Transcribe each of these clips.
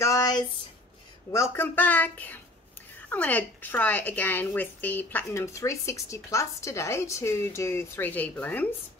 Guys, welcome back. I'm going to try again with the Platinum 360 Plus today to do 3D blooms.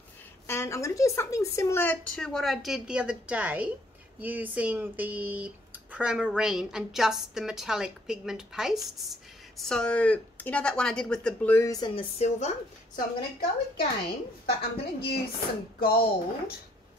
And I'm going to do something similar to what I did the other day using the Promarine and just the metallic pigment pastes. So, you know that one I did with the blues and the silver? So I'm going to go again, but I'm going to use some gold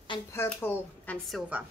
and purple and silver.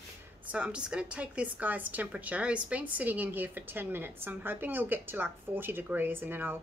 So I'm just going to take this guy's temperature. He's been sitting in here for 10 minutes. I'm hoping he'll get to like 40 degrees and then I'll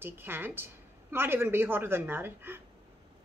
decant. Might even be hotter than that.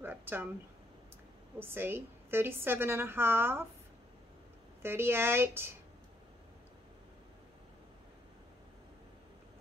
But um, we'll see. 37 and a half, 38,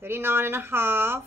39 and a half.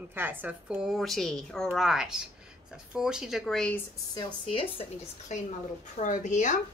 Okay, so 40. All right. So 40 degrees Celsius. Let me just clean my little probe here.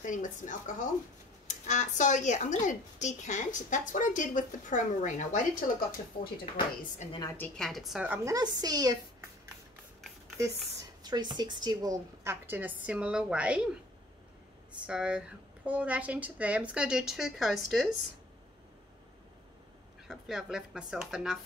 Cleaning with some alcohol. Uh, so yeah, I'm going to decant. That's what I did with the Promarine. I waited till it got to 40 degrees and then I decanted. So I'm going to see if this 360 will act in a similar way. So pour that into there. I'm just going to do two coasters. Hopefully I've left myself enough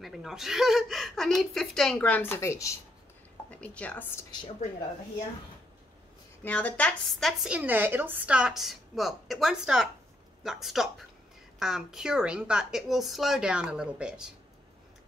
maybe not. I need 15 grams of each. Let me just, actually I'll bring it over here. Now that that's, that's in there, it'll start, well, it won't start, like stop um, curing, but it will slow down a little bit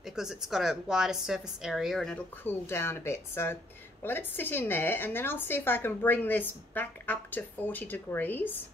because it's got a wider surface area and it'll cool down a bit. So we'll let it sit in there and then I'll see if I can bring this back up to 40 degrees.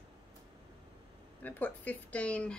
I'm going to put 15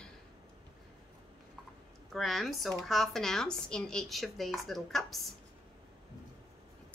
grams or half an ounce in each of these little cups.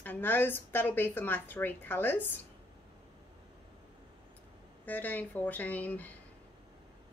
And those, that'll be for my three colours. 13, 14,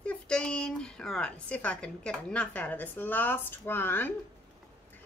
15. All right, let's see if I can get enough out of this last one.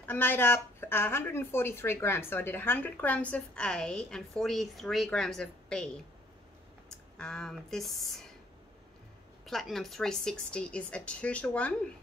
I made up 143 grams, so I did 100 grams of A and 43 grams of B. Um, this Platinum 360 is a 2 to 1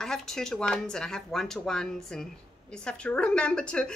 I have two to ones and I have one to ones and you just have to remember to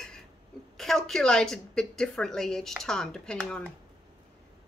calculate a bit differently each time depending on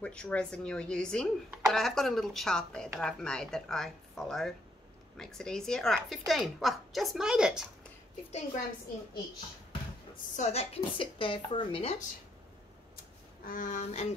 which resin you're using. But I have got a little chart there that I've made that I follow. Makes it easier. All right, 15. Well, just made it. 15 grams in each. So that can sit there for a minute um, and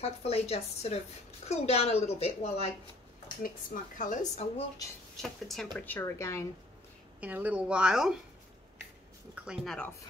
hopefully just sort of cool down a little bit while I mix my colours. I will check the temperature again in a little while and clean that off.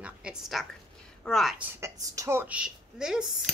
No, it's stuck. Right, let's torch this.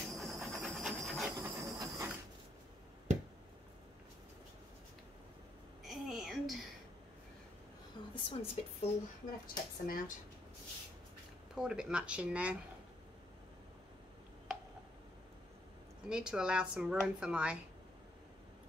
And oh, this one's a bit full. I'm gonna have to take some out. Poured a bit much in there. I need to allow some room for my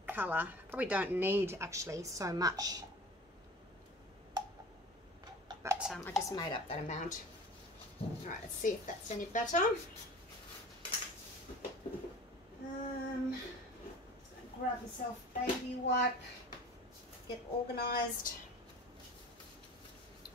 colour. Probably don't need actually so much. But um, I just made up that amount. Alright, let's see if that's any better. Um, grab myself baby wipe, get organised.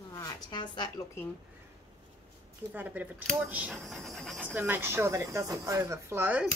Alright, how's that looking? Give that a bit of a torch. Just going to make sure that it doesn't overflow.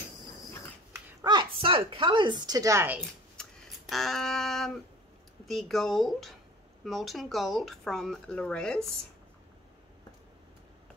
Right, so colours today. Um, the gold, molten gold from Lorez.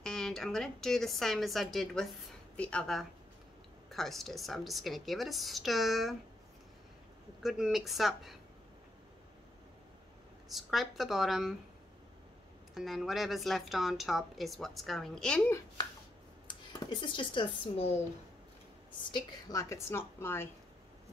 And I'm going to do the same as I did with the other coasters. So I'm just going to give it a stir, a good mix up, scrape the bottom, and then whatever's left on top is what's going in. This is just a small stick like it's not my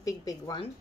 big big one.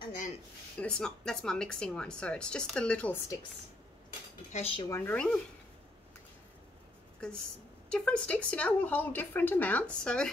And then it's not that's my mixing one. So it's just the little sticks in case you're wondering because different sticks you know will hold different amounts so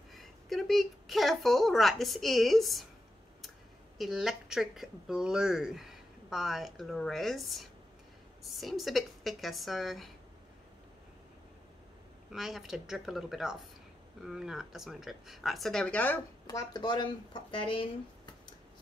gonna be careful right this is electric blue by Lorez seems a bit thicker so may have to drip a little bit off Mm, no, it doesn't want to drip. All right, so there we go. Wipe the bottom, pop that in.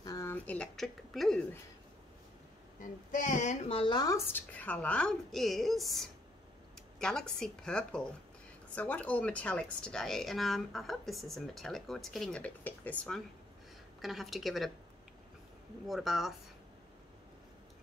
Um, electric blue. And then my last colour is Galaxy Purple. So what all metallics today, and um, I hope this is a metallic, oh it's getting a bit thick this one. I'm going to have to give it a water bath.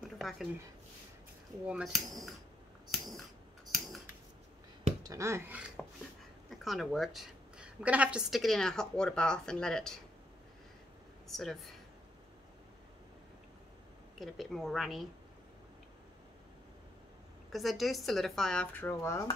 wonder if I can warm it. Don't know. that kind of worked. I'm going to have to stick it in a hot water bath and let it sort of get a bit more runny because they do solidify after a while.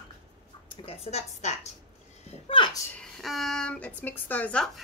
Okay, so that's that. Right, um, let's mix those up.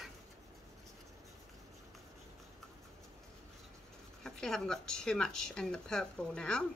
Hopefully I haven't got too much in the purple now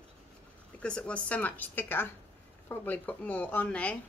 because it was so much thicker. Probably put more on there.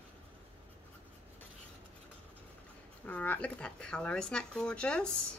Alright, look at that colour. Isn't that gorgeous?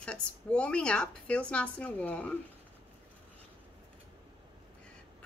So it's warming up, feels nice and warm.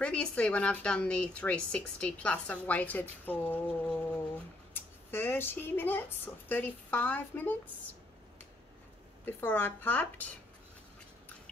Previously when I've done the 360 plus I've waited for 30 minutes or 35 minutes before I piped.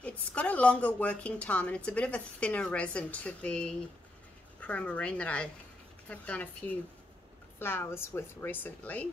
It's got a longer working time and it's a bit of a thinner resin to the Promarine that I have done a few flowers with recently.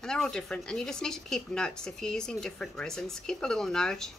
And they're all different and you just need to keep notes if you're using different resins. Keep a little note,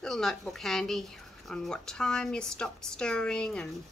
little notebook handy on what time you stopped stirring and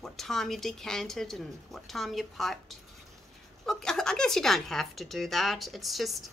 what time you decanted and what time you piped. Look, I guess you don't have to do that. It's just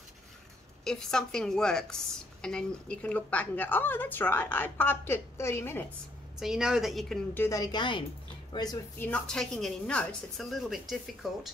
if something works and then you can look back and go, oh, that's right, I piped it 30 minutes. So you know that you can do that again. Whereas if you're not taking any notes, it's a little bit difficult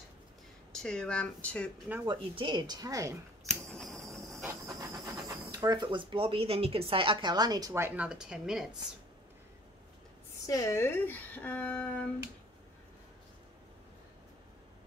to, um, to know what you did, hey? Or if it was blobby then you can say okay well I need to wait another 10 minutes. So um,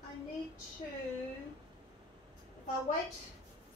I need to if I wait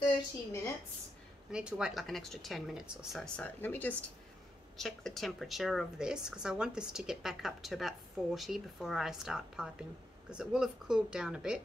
30 minutes I need to wait like an extra 10 minutes or so. So let me just check the temperature of this because I want this to get back up to about 40 before I start piping because it will have cooled down a bit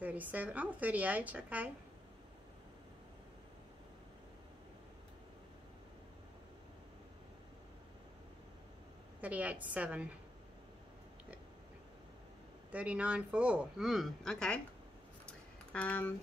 37, oh 38, okay. Thirty-eight seven. Thirty-nine four. Hmm. Okay. Um.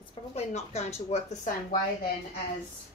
It's probably not going to work the same way then as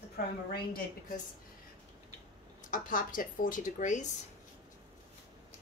the Pro Marine did because I piped at forty degrees.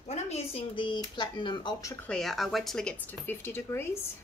When I'm using the Platinum Ultra Clear, I wait till it gets to 50 degrees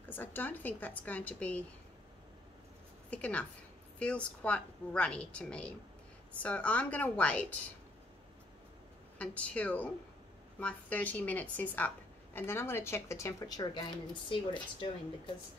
because I don't think that's going to be thick enough. Feels quite runny to me. So I'm going to wait until my 30 minutes is up and then I'm going to check the temperature again and see what it's doing because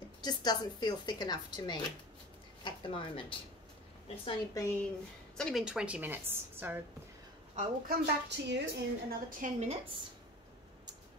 it just doesn't feel thick enough to me at the moment. And it's only been it's only been 20 minutes so I will come back to you in another 10 minutes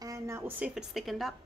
and uh, we'll see if it's thickened up.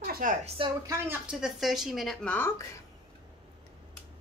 Righto, so we're coming up to the 30 minute mark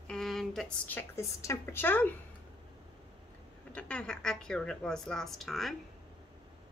and let's check this temperature. I don't know how accurate it was last time.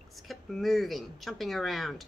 It's kept moving, jumping around.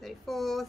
34,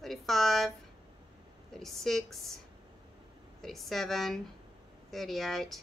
35, 36, 37, 38,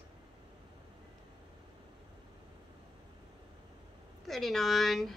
39.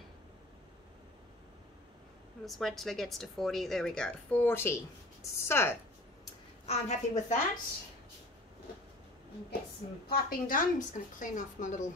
I'll just wait till it gets to 40. There we go, 40. So, I'm happy with that. Get some piping done. I'm just going to clean off my little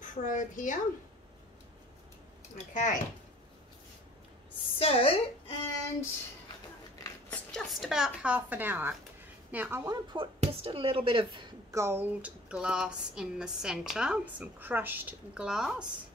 probe here. Okay. So, and it's just about half an hour. Now I want to put just a little bit of gold glass in the center, some crushed glass.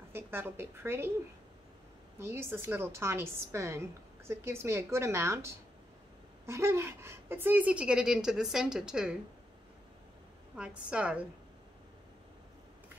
I think that'll be pretty. I use this little tiny spoon because it gives me a good amount. And it's easy to get it into the center too, like so. I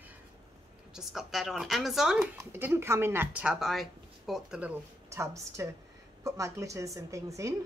Just got that on Amazon. It didn't come in that tub. I bought the little tubs to put my glitters and things in.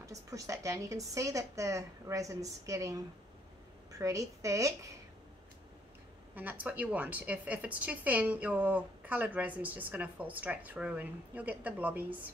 I'll just push that down. You can see that the resin's getting pretty thick. And that's what you want. If, if it's too thin, your coloured resin's just going to fall straight through and you'll get the blobbies.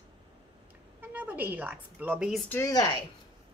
And nobody likes blobbies, do they?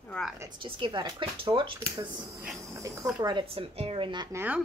All right, let's just give that a quick torch because I've incorporated some air in that now.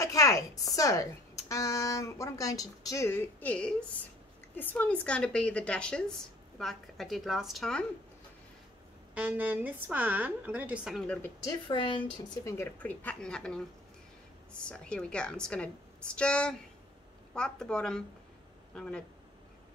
Okay, so um, what I'm going to do is, this one is going to be the dashes like I did last time. And then this one, I'm going to do something a little bit different and see if we can get a pretty pattern happening. So here we go. I'm just going to stir, wipe the bottom. I'm going to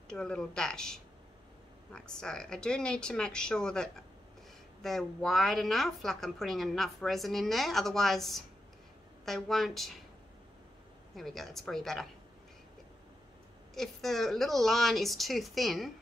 do a little dash like so. I do need to make sure that they're wide enough, like I'm putting enough resin in there. Otherwise, they won't. There we go. That's probably better. If the little line is too thin,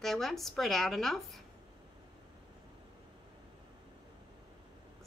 they won't spread out enough.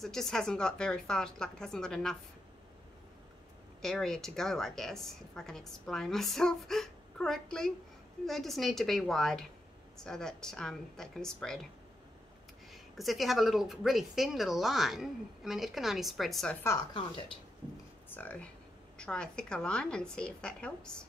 It just hasn't got very far, like it hasn't got enough area to go, I guess, if I can explain myself correctly. They just need to be wide so that um, they can spread. Because if you have a little, really thin little line, I mean, it can only spread so far, can't it? So try a thicker line and see if that helps.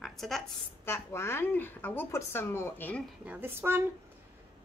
All right, so that's that one. I will put some more in. Now this one,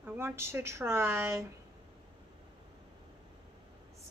I want to try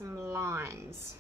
some lines.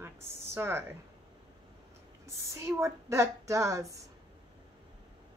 Like so. See what that does.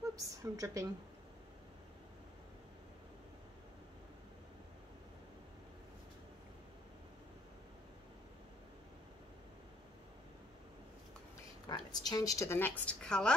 Whoops, I'm dripping. Right, let's change to the next colour.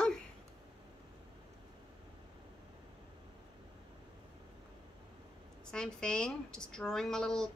Same thing, just drawing my little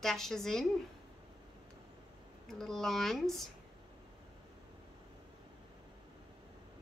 dashes in, the little lines.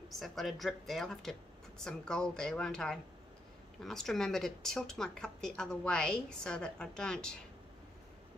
So I've got a drip there, I'll have to put some gold there, won't I? I must remember to tilt my cup the other way so that I don't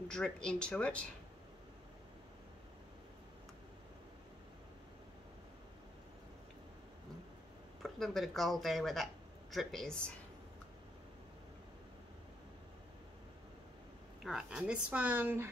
drip into it. Put a little bit of gold there where that drip is. All right, and this one,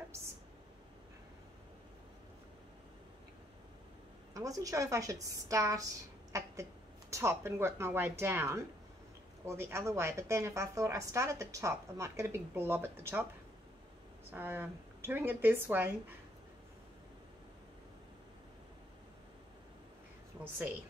oops. I wasn't sure if I should start at the top and work my way down or the other way, but then if I thought I start at the top, I might get a big blob at the top. So I'm doing it this way. We'll see.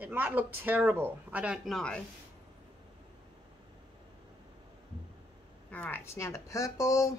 It might look terrible. I don't know. Now the purple.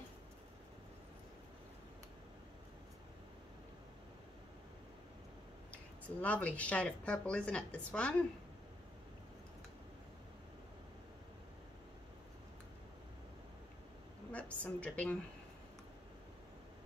It's a lovely shade of purple, isn't it, this one? Whoops, I'm dripping.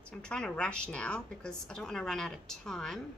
So I'm trying to rush now because I don't want to run out of time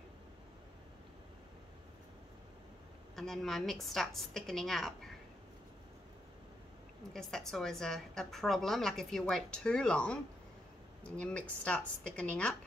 and then my mix starts thickening up. I guess that's always a, a problem, like if you wait too long and your mix starts thickening up.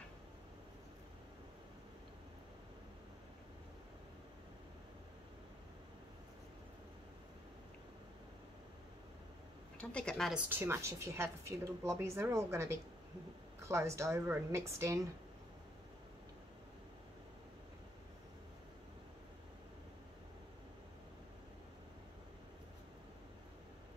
I don't think it matters too much if you have a few little blobbies. They're all going to be closed over and mixed in.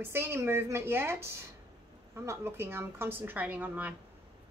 We see any movement yet? I'm not looking, I'm concentrating on my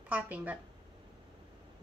piping, but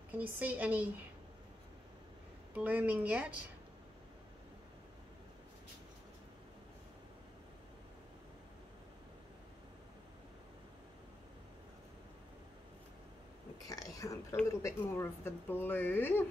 can you see any blooming yet? Okay, I'll put a little bit more of the blue.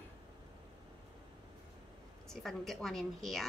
See if I can get one in here.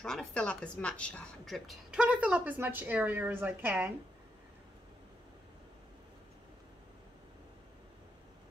Trying to fill up as much, oh, dripped, trying to fill up as much area as I can.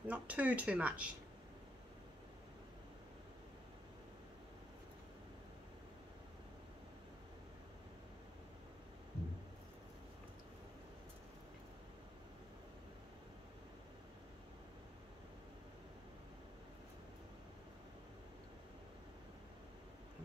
Not too, too much.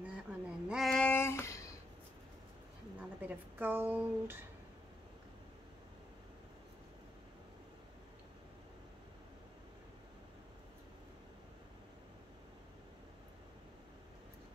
And that one in there. Another bit of gold.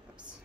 Oops,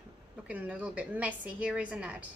looking a little bit messy here, isn't it?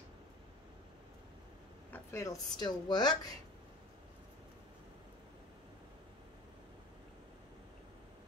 Hopefully it'll still work.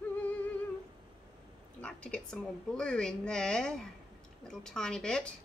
Hmm. Like to get some more blue in there, a little tiny bit.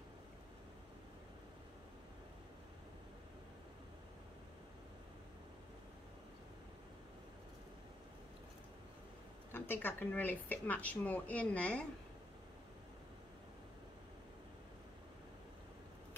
don't think I can really fit much more in there.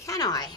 Can I?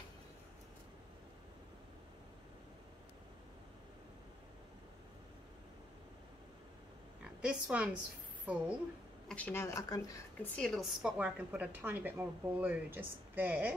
this one's full. Actually, now I can, I can see a little spot where I can put a tiny bit more blue just there.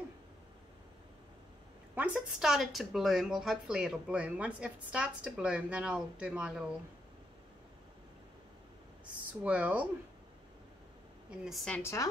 Once it's started to bloom, well, hopefully it'll bloom. Once if it starts to bloom, then I'll do my little swirl in the center.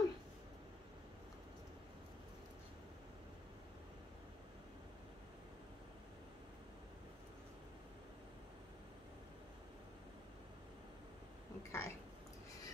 Okay,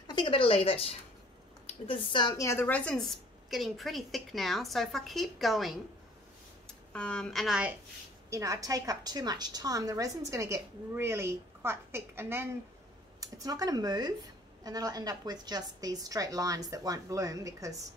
I think I better leave it because um, you know the resin's getting pretty thick now so if I keep going um, and I you know I take up too much time the resin's going to get really quite thick and then it's not going to move and then I'll end up with just these straight lines that won't bloom because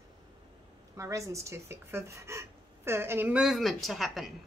my resin's too thick for, for any movement to happen.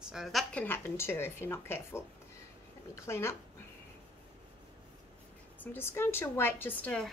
So that can happen too if you're not careful. Let me clean up. So I'm just going to wait just a,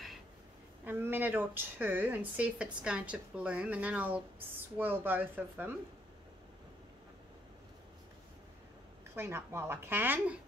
a minute or two and see if it's going to bloom and then I'll swirl both of them. Clean up while I can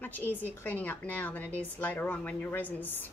much easier cleaning up now than it is later on when your resin's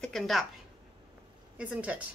thickened up, isn't it?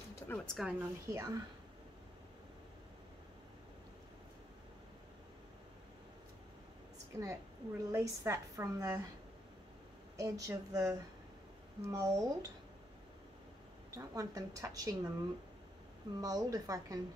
I don't know what's going on here. Just going to release that from the edge of the mold. Don't want them touching the mold if I can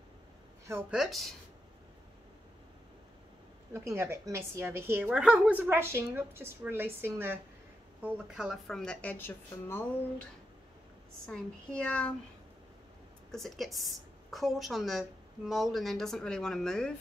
help it looking a bit messy over here where I was rushing. Look, just releasing the all the colour from the edge of the mould. Same here, because it gets caught on the mould and then doesn't really want to move.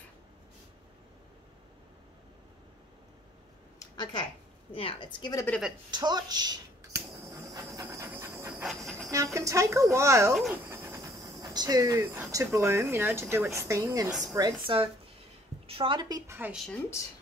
Okay, now let's give it a bit of a torch. Now it can take a while to to bloom, you know, to do its thing and spread. So try to be patient.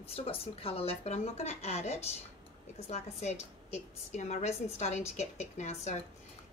I've still got some colour left, but I'm not going to add it because like I said, it's, you know, my resin's starting to get thick now. So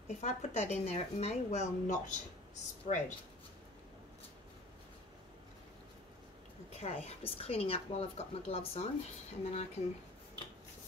if I put that in there, it may well not spread. Okay, I'm just cleaning up while I've got my gloves on and then I can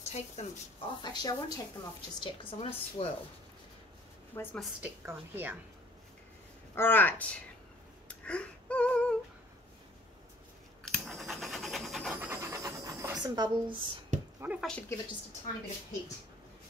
take them off. Actually, I won't take them off just yet because I want to swirl. Where's my stick gone? Here. All right, some bubbles. I wonder if I should give it just a tiny bit of heat.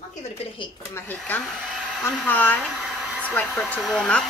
I'll give it a bit of heat from my heat gun. On high. Just wait for it to warm up.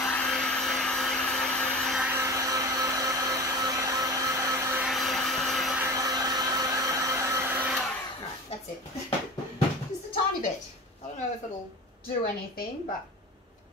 Right, that's it. just a tiny bit. I don't know if it'll do anything, but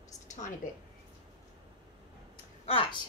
just a tiny bit. Alright,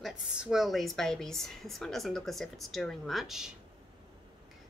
let's swirl these babies. This one doesn't look as if it's doing much.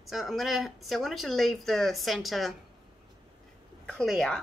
So I'm gonna, so I wanted to leave the center clear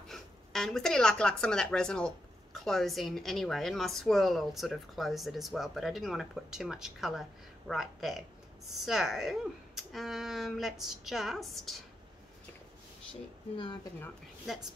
and with any luck, like some of that resin will close in anyway and my swirl will sort of close it as well, but I didn't want to put too much color right there. So um, let's just, actually, no, better not. Let's,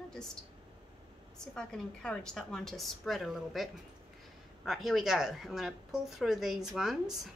I'll just see if I can encourage that one to spread a little bit. All right, here we go. I'm going to pull through these ones.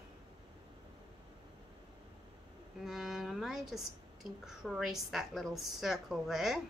And I may just increase that little circle there.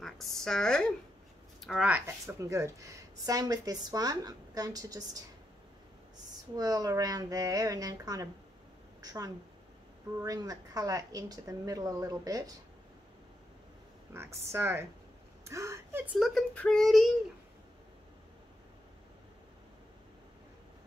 Like so. All right, that's looking good. Same with this one. I'm going to just swirl around there and then kind of try and bring the colour into the middle a little bit, like so. It's looking pretty.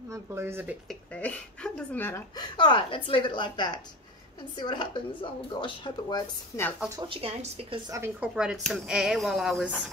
My blue's a bit thick there. That doesn't matter. All right, let's leave it like that and see what happens. Oh gosh, hope it works. Now, I'll torch again just because I've incorporated some air while I was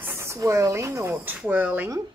swirling or twirling.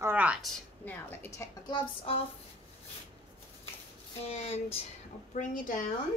All right, now let me take my gloves off and I'll bring you down.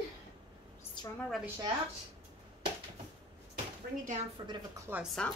Just throw my rubbish out. Bring you down for a bit of a close-up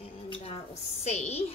and uh, we'll see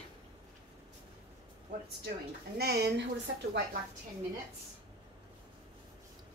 what it's doing. And then we'll just have to wait like 10 minutes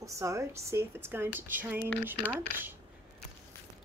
or so to see if it's going to change much.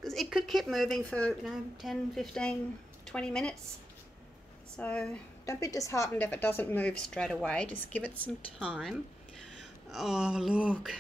Because it could keep moving for, you know, 10, 15, 20 minutes. So don't be disheartened if it doesn't move straight away. Just give it some time. Oh, look.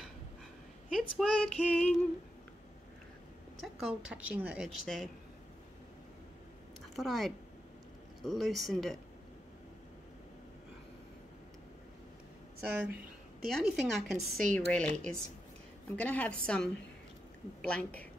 It's working. That gold touching the edge there? I thought I loosened it. So the only thing I can see really is I'm going to have some blank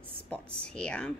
spots here.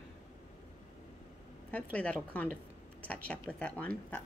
Hopefully that'll kind of touch up with that one. But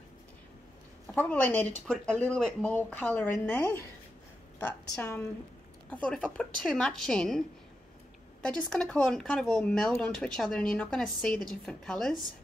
I probably needed to put a little bit more colour in there. But um, I thought if I put too much in, they're just going to kind of all meld onto each other and you're not going to see the different colours.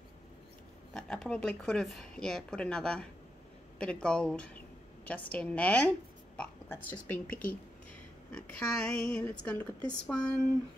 But I probably could have, yeah, put another bit of gold just in there But that's just being picky. Okay, let's go and look at this one.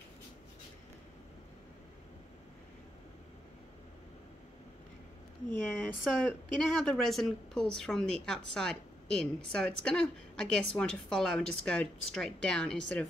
Yeah, so you know how the resin pulls from the outside in? So it's going to, I guess, want to follow and just go straight down instead of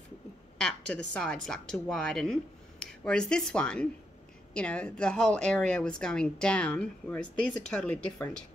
out to the sides, like to widen. Whereas this one, you know, the whole area was going down, whereas these are totally different.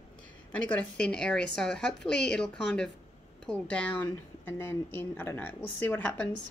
Only got a thin area, so hopefully it'll kind of pull down and then in. I don't know. We'll see what happens.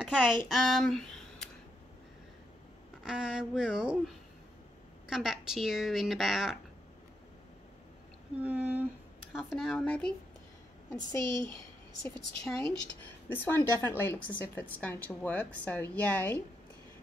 Okay. Um, I will come back to you in about um, half an hour maybe and see see if it's changed. This one definitely looks as if it's going to work, so yay.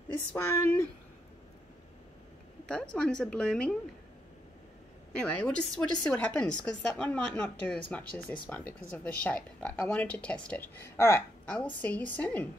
This one, those ones are blooming anyway, we'll just we'll just see what happens because that one might not do as much as this one because of the shape. But I wanted to test it. All right, I will see you soon.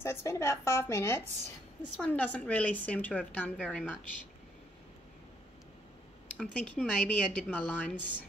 So it's been about five minutes. This one doesn't really seem to have done very much. I'm thinking maybe I did my lines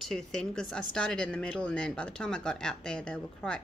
too thin because I started in the middle and then by the time I got out there they were quite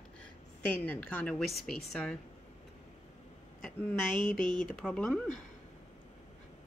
thin and kind of wispy so that may be the problem.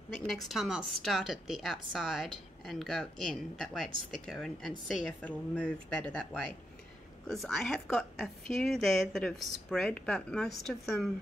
I think next time I'll start at the outside and go in. That way it's thicker and, and see if it'll move better that way. Because I have got a few there that have spread, but most of them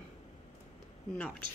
not.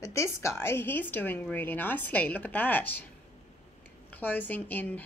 But this guy, he's doing really nicely. Look at that. Closing in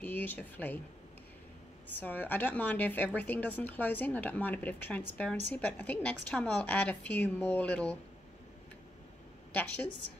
beautifully. So I don't mind if everything doesn't close in. I don't mind a bit of transparency, but I think next time I'll add a few more little dashes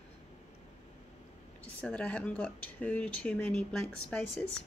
just so that I haven't got too, too many blank spaces.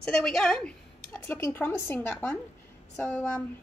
So there we go. That's looking promising, that one. So, um,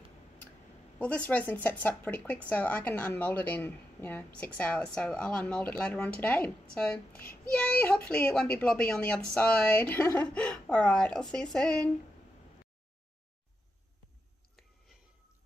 well, this resin sets up pretty quick, so I can unmold it in, you know, six hours. So I'll unmold it later on today. So, yay, hopefully it won't be blobby on the other side. All right, I'll see you soon.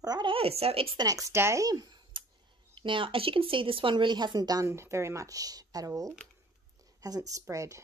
Righto, so it's the next day. Now, as you can see, this one really hasn't done very much at all hasn't spread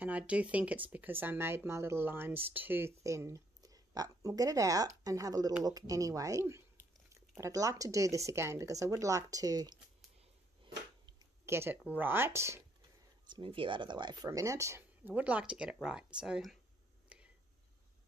and I do think it's because I made my little lines too thin but we'll get it out and have a little look anyway but I'd like to do this again because I would like to get it right let's move you out of the way for a minute I would like to get it right so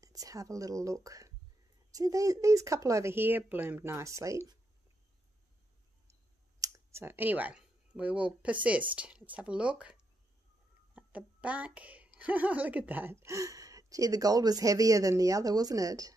let's have a little look see these, these couple over here bloomed nicely so anyway we will persist let's have a look at the back. Look at that. Gee, the gold was heavier than the other, wasn't it?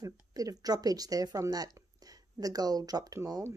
Got a bit of droppage there from that. The gold dropped more.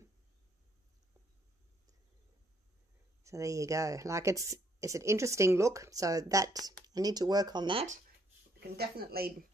So there you go. Like it's it's an interesting look. So that I need to work on that. You can definitely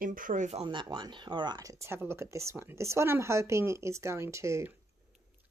improve on that one. All right, let's have a look at this one. This one I'm hoping is going to,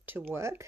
to work.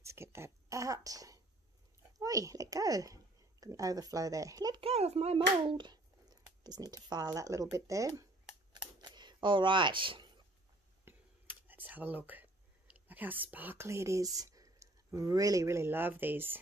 Let's get that out. Oi, let go. Got an overflow there. Let go of my mould. Just need to file that little bit there. All right. Let's have a look. Look how sparkly it is. Really, really love these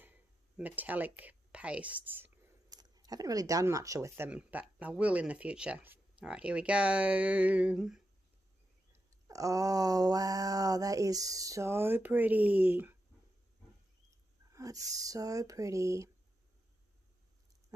metallic pastes. Haven't really done much with them, but I will in the future. All right, here we go. Oh, wow, that is so pretty. That's so pretty.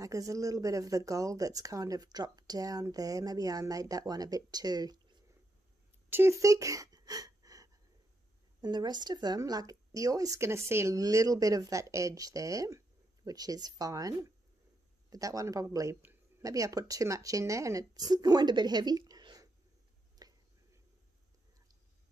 Like there's a little bit of the gold that's kind of dropped down there. Maybe I made that one a bit too, too thick. and the rest of them, like you're always going to see a little bit of that edge there, which is fine. But that one probably, maybe I put too much in there and it's going a bit heavy.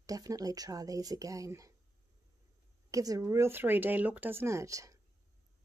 Definitely try these again. Gives a real 3D look, doesn't it?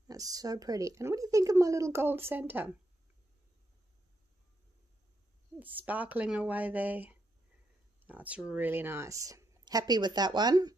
That's so pretty. And what do you think of my little gold center? It's sparkling away there. Oh, really nice. Happy with that one.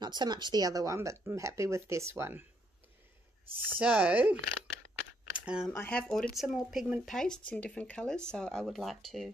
Not so much the other one, but I'm happy with this one. So, um, I have ordered some more pigment pastes in different colours, so I would like to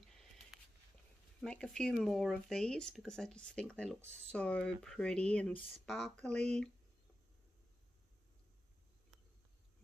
make a few more of these because I just think they look so pretty and sparkly.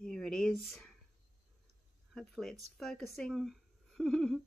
Here it is. Hopefully it's focusing. I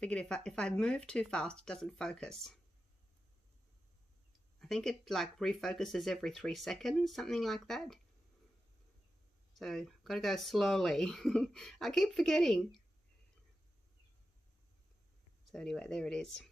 figured if I, if I move too fast, it doesn't focus. I think it like refocuses every three seconds, something like that. So, got to go slowly. I keep forgetting. So anyway, there it is.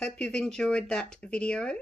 Hope you've enjoyed that video.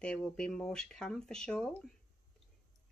There will be more to come for sure.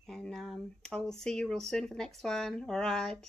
And um, I will see you real soon for the next one. All right.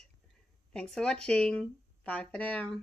Thanks for watching. Bye for now.